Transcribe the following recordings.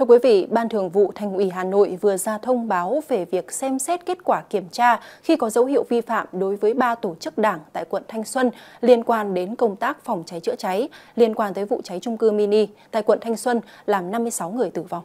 Thưa quý vị, Ban Thường vụ Thành ủy Hà Nội vừa ra thông báo về việc xem xét kết quả kiểm tra khi có dấu hiệu vi phạm đối với ba tổ chức đảng tại quận Thanh Xuân liên quan đến công tác phòng cháy chữa cháy, liên quan tới vụ cháy trung cư mini tại quận Thanh Xuân làm 56 người tử vong.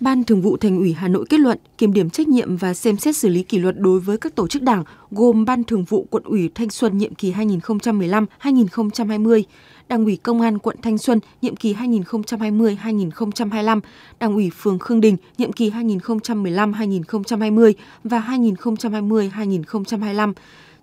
Ban Thường vụ Thành ủy Hà Nội kết luận kiểm điểm trách nhiệm và xem xét xử lý kỷ luật đối với các tổ chức đảng gồm Ban Thường vụ Quận ủy Thanh Xuân nhiệm kỳ 2015-2020, Đảng ủy Công an quận Thanh Xuân nhiệm kỳ 2020-2025, Đảng ủy phường Khương Đình nhiệm kỳ 2015-2020 và 2020-2025,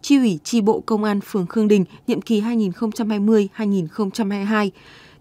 Chi ủy chi bộ Công an phường Khương Đình nhiệm kỳ 2020-2022,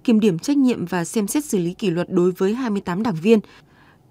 kiểm điểm trách nhiệm và xem xét xử lý kỷ luật đối với 28 đảng viên,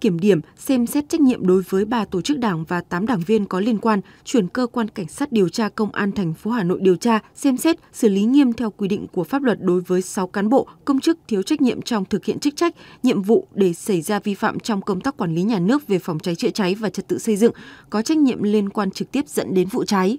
kiểm điểm, xem xét trách nhiệm đối với ba tổ chức đảng và 8 đảng viên có liên quan, chuyển cơ quan cảnh sát điều tra công an thành phố Hà Nội điều tra, xem xét, xử lý nghiêm theo quy định của pháp luật đối với 6 cán bộ, công chức thiếu trách nhiệm trong thực hiện chức trách, nhiệm vụ để xảy ra vi phạm trong công tác quản lý nhà nước về phòng cháy chữa cháy và trật tự xây dựng, có trách nhiệm liên quan trực tiếp dẫn đến vụ cháy.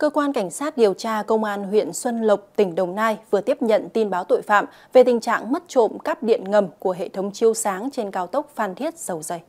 Cơ quan Cảnh sát điều tra Công an huyện Xuân Lộc, tỉnh Đồng Nai vừa tiếp nhận tin báo tội phạm về tình trạng mất trộm cắp điện ngầm của hệ thống chiếu sáng trên cao tốc Phan Thiết Dầu Dây.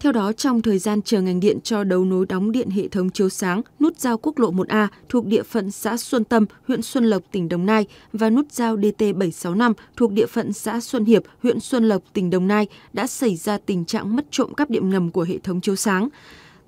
Theo đó, trong thời gian chờ ngành điện cho đấu nối đóng điện hệ thống chiếu sáng, nút giao quốc lộ 1A thuộc địa phận xã Xuân Tâm, huyện Xuân Lộc, tỉnh Đồng Nai và nút giao DT765 thuộc địa phận xã Xuân Hiệp, huyện Xuân Lộc, tỉnh Đồng Nai đã xảy ra tình trạng mất trộm cắp điện ngầm của hệ thống chiếu sáng.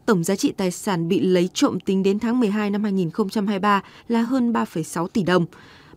Tổng giá trị tài sản bị lấy trộm tính đến tháng 12 năm 2023 là hơn 3,6 tỷ đồng.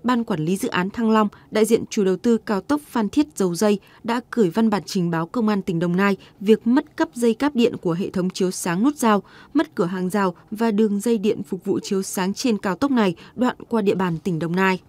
Ban quản lý dự án Thăng Long, đại diện chủ đầu tư cao tốc Phan Thiết Dầu Dây đã gửi văn bản trình báo Công an tỉnh Đồng Nai việc mất cấp dây cáp điện của hệ thống chiếu sáng nút giao, mất cửa hàng rào và đường dây điện phục vụ chiếu sáng trên cao tốc này đoạn qua địa bàn tỉnh Đồng Nai.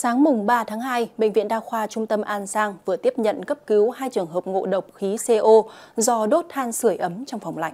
Sáng mùng 3 tháng 2, Bệnh viện Đa khoa Trung tâm An Giang vừa tiếp nhận cấp cứu hai trường hợp ngộ độc khí CO do đốt than sưởi ấm trong phòng lạnh.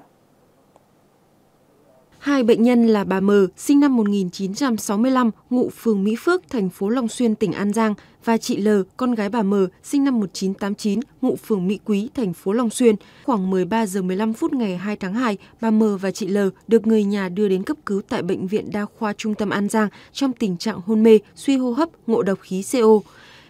Hai bệnh nhân là bà M, sinh năm 1965, ngụ phường Mỹ Phước, thành phố Long Xuyên, tỉnh An Giang và chị L, con gái bà M, sinh năm 1989, ngụ phường Mỹ Quý, thành phố Long Xuyên. Khoảng 13 giờ 15 phút ngày 2 tháng 2, bà M và chị L được người nhà đưa đến cấp cứu tại bệnh viện Đa khoa Trung tâm An Giang trong tình trạng hôn mê, suy hô hấp, ngộ độc khí CO.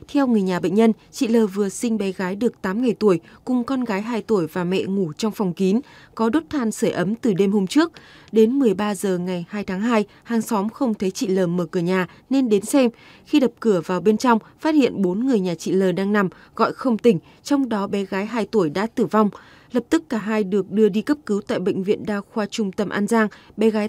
Theo người nhà bệnh nhân, chị L vừa sinh bé gái được 8 ngày tuổi cùng con gái 2 tuổi và mẹ ngủ trong phòng kín, có đốt than sưởi ấm từ đêm hôm trước. Đến 13 giờ ngày 2 tháng 2, hàng xóm không thấy chị L mở cửa nhà nên đến xem. Khi đập cửa vào bên trong, phát hiện bốn người nhà chị L đang nằm, gọi không tỉnh, trong đó bé gái 2 tuổi đã tử vong. Lập tức cả hai được đưa đi cấp cứu tại Bệnh viện Đa khoa Trung tâm An Giang. Bé gái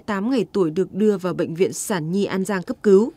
8 ngày tuổi được đưa vào Bệnh viện Sản Nhi An Giang cấp cứu.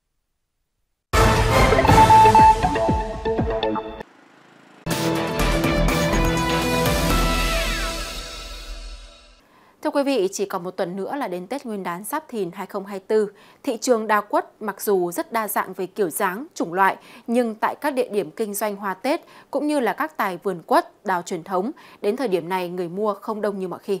Vị, chỉ còn một tuần nữa là đến Tết Nguyên đán Giáp Thìn 2024. Thị trường đào quất mặc dù rất đa dạng về kiểu dáng, chủng loại, nhưng tại các địa điểm kinh doanh hoa Tết cũng như là các tài vườn quất, đào truyền thống, đến thời điểm này người mua không đông như mọi khi.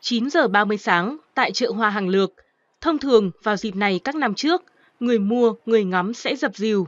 9 giờ 30 sáng tại chợ hoa hàng lược. Thông thường vào dịp này các năm trước, người mua, người ngắm sẽ dập dìu.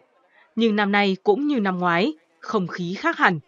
Nhưng năm nay cũng như năm ngoái, không khí khác hẳn.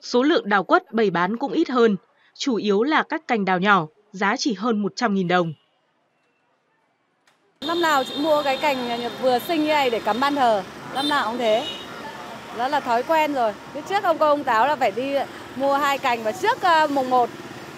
Số lượng đào quất bày bán cũng ít hơn, chủ yếu là các cành đào nhỏ, giá chỉ hơn 100.000 đồng. Năm nào chị mua cái cành vừa sinh như này để cắm ban thờ, năm nào cũng thế. Đó là thói quen rồi. Cái trước ông cô ông táo là phải đi mua hai cành và trước uh, mùng 1,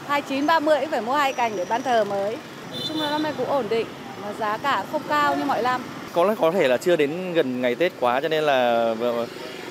29, 30 cũng phải mua hai cành để ban thờ mới. Nói chung là năm nay cũng ổn định, mà giá cả không cao như mọi năm. Có lẽ có thể là chưa đến gần ngày Tết quá cho nên là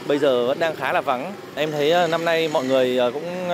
bây giờ vẫn đang khá là vắng. Em thấy ờ, năm nay mọi người ờ, cũng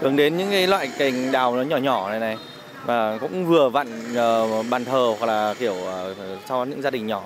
hướng đến những cái loại cành đào nó nhỏ nhỏ này này và cũng vừa vặn uh, bàn thờ hoặc là kiểu uh, cho những gia đình nhỏ.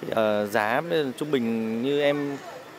Thì, uh, giá trung bình như em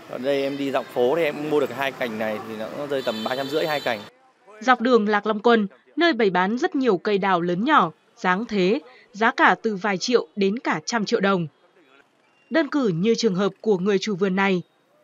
ở đây em đi dọc phố thì em mua được hai cành này thì nó rơi tầm ba trăm rưỡi hai cành. Dọc đường Lạc Long Quân nơi bày bán rất nhiều cây đào lớn nhỏ dáng thế giá cả từ vài triệu đến cả trăm triệu đồng. Đơn cử như trường hợp của người chủ vườn này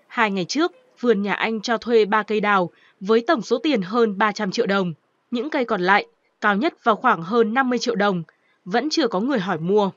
hai ngày trước vườn nhà anh cho thuê ba cây đào với tổng số tiền hơn 300 triệu đồng. Những cây còn lại, cao nhất vào khoảng hơn 50 triệu đồng, vẫn chưa có người hỏi mua.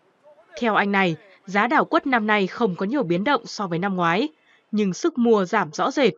Theo anh này, giá đào quất năm nay không có nhiều biến động so với năm ngoái, nhưng sức mua giảm rõ rệt.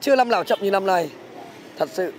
Chưa năm nào chậm như năm nay. Thật sự.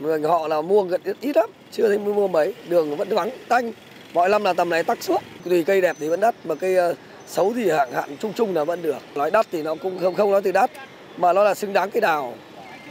sự họ là mua gần ít lắm chưa thấy mua mấy đường vẫn vắng tanh mọi năm là tầm này tắc suốt tùy cây đẹp thì vẫn đắt mà cây ờ, xấu thì hạng hạn chung chung là vẫn được nói đắt thì nó cũng không không nói từ đắt mà nó là xứng đáng cây đào.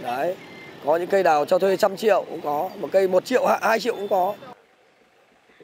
Đấy có những cây đào cho thuê trăm triệu cũng có một cây một triệu hai triệu cũng có.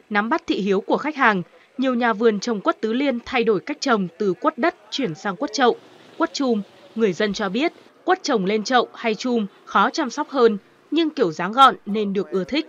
Nắm bắt thị hiếu của khách hàng nhiều nhà vườn trồng quất tứ liên thay đổi cách trồng từ quất đất chuyển sang quất chậu. Quất chùm người dân cho biết quất trồng lên chậu hay chùm khó chăm sóc hơn nhưng kiểu dáng gọn nên được ưa thích.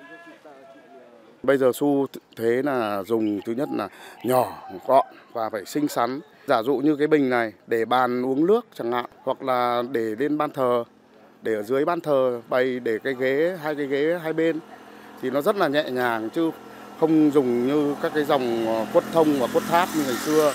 Bây giờ xu thế là dùng thứ nhất là nhỏ, gọn và phải xinh xắn. Giả dụ như cái bình này để bàn uống nước chẳng hạn, hoặc là để lên ban thờ, để ở dưới ban thờ bày để cái ghế, hai cái ghế hai bên thì nó rất là nhẹ nhàng chứ không dùng như các cái dòng ờ, quất thông và quất tháp như ngày xưa.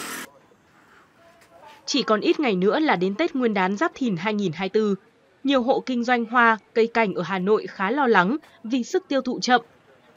Chỉ còn ít ngày nữa là đến Tết Nguyên đán Giáp Thìn 2024. Nhiều hộ kinh doanh hoa, cây cảnh ở Hà Nội khá lo lắng vì sức tiêu thụ chậm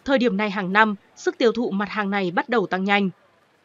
Thời điểm này hàng năm, sức tiêu thụ mặt hàng này bắt đầu tăng nhanh.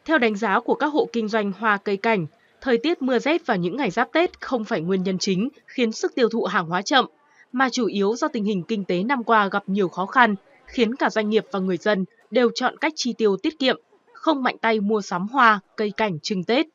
Theo đánh giá của các hộ kinh doanh hoa cây cảnh, thời tiết mưa rét vào những ngày giáp Tết không phải nguyên nhân chính khiến sức tiêu thụ hàng hóa chậm, mà chủ yếu do tình hình kinh tế năm qua gặp nhiều khó khăn, khiến cả doanh nghiệp và người dân đều chọn cách chi tiêu tiết kiệm, không mạnh tay mua sắm hoa, cây cảnh trưng Tết.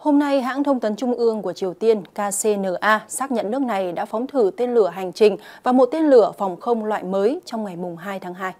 Hôm nay, hãng thông tấn Trung ương của Triều Tiên KCNA xác nhận nước này đã phóng thử tên lửa hành trình và một tên lửa phòng không loại mới trong ngày 2 tháng 2.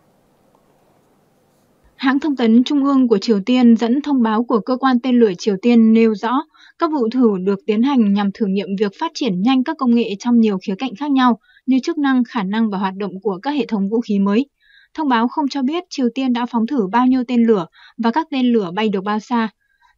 Hãng thông tấn Trung ương của Triều Tiên dẫn thông báo của cơ quan tên lửa Triều Tiên nêu rõ các vụ thử được tiến hành nhằm thử nghiệm việc phát triển nhanh các công nghệ trong nhiều khía cạnh khác nhau như chức năng, khả năng và hoạt động của các hệ thống vũ khí mới. Thông báo không cho biết Triều Tiên đã phóng thử bao nhiêu tên lửa và các tên lửa bay được bao xa,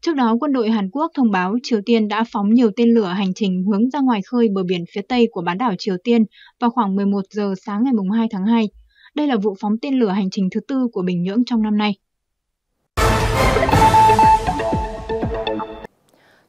Trước đó, quân đội Hàn Quốc thông báo Triều Tiên đã phóng nhiều tên lửa hành trình hướng ra ngoài khơi bờ biển phía tây của bán đảo Triều Tiên vào khoảng 11 giờ sáng ngày 2 tháng 2. Đây là vụ phóng tên lửa hành trình thứ tư của Bình Nhưỡng trong năm nay.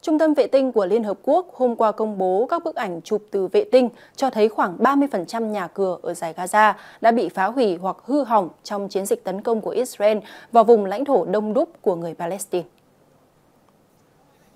Trung tâm vệ tinh của Liên Hợp Quốc hôm qua công bố các bức ảnh chụp từ vệ tinh cho thấy khoảng 30% nhà cửa ở giải Gaza đã bị phá hủy hoặc hư hỏng trong chiến dịch tấn công của Israel vào vùng lãnh thổ đông đúc của người Palestine.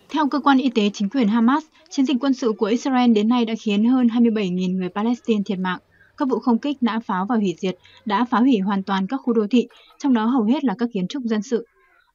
Theo cơ quan y tế chính quyền Hamas, chiến dịch quân sự của Israel đến nay đã khiến hơn 27.000 người Palestine thiệt mạng. Các vụ không kích nã pháo và hủy diệt đã phá hủy hoàn toàn các khu đô thị, trong đó hầu hết là các kiến trúc dân sự.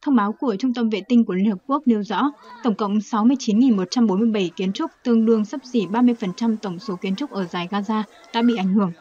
Thông báo của Trung tâm Vệ tinh của Liên Hợp Quốc nêu rõ, tổng cộng 69.147 kiến trúc tương đương sắp xỉ 30% tổng số kiến trúc ở giải Gaza đã bị ảnh hưởng.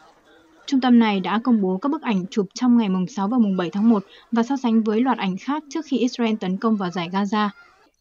Trung tâm này đã công bố các bức ảnh chụp trong ngày 6 và 7 tháng 1 và so sánh với loạt ảnh khác trước khi Israel tấn công vào giải Gaza.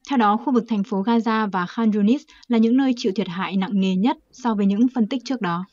Theo đó, khu vực thành phố Gaza và Khan Yunis là những nơi chịu thiệt hại nặng nề nhất so với những phân tích trước đó.